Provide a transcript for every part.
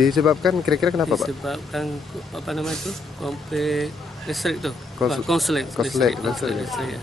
Disebabkan kira-kira kenapa Disebabkan, Pak? Disebabkan apa nama itu? Komplek listrik itu. Konslet. Konslet. Konslet. Ya.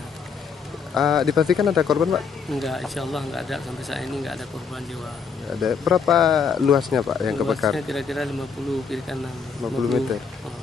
Uh, dipastikan ada korban pak? Enggak, insya Allah enggak ada sampai saat ini enggak ada korban jiwa. Enggak Ada berapa luasnya pak yang luasnya kebakar? Luasnya kira-kira 50 kiri kanan. 50, 50 meter. Oh,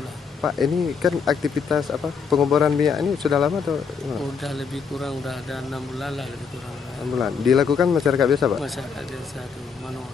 50 lah. Pak, ini kan aktivitas apa pengeboran minyak ini sudah lama atau gimana? udah lebih kurang udah ada enam bulan lah lebih kurang Enam bulan. Dilakukan masyarakat biasa Pak? masyarakat desa itu manual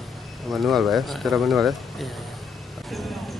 Manual Pak ya, secara manual ya. iya, iya.